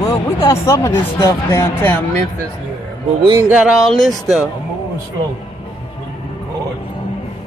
Well, we got some of this stuff downtown Memphis, Yeah, but we ain't got all this stuff. I'm moving slow.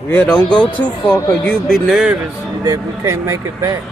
Yeah, don't go too far, cause you'll be nervous that we can't make it back.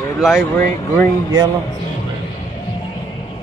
Red light, red, green, yellow.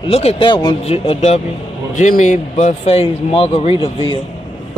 Look at that one, uh, W. Jimmy Buffett's Margaritaville.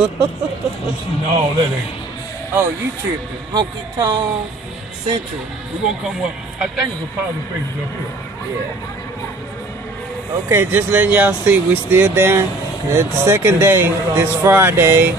I'm that. Ain't. oh, you tripping? Honky Tonk Central. We're gonna come up. I think it's a positive faces up here. Yeah. Okay, just letting y'all see we still down. The second day, this Friday,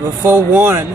before 1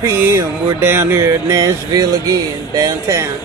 p.m., we're down here at Nashville again, downtown.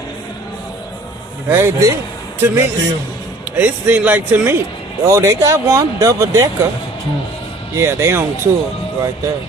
Hey, this, to me, it's- it seems like to me, oh, they got one, double decker. A. Yeah, they on tour right there.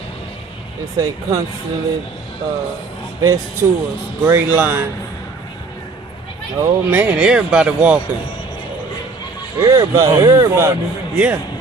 It say constantly uh, best tours, great line. Oh man, everybody walking. Everybody, Oh, everybody. Yeah.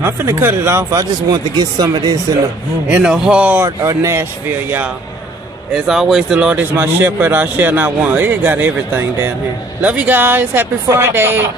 I'm finna cut it off. I just want to get some of this in the in the heart of Nashville, y'all. As always, the Lord is my shepherd, I shall not want. It got everything down here. Love you guys. Happy Friday.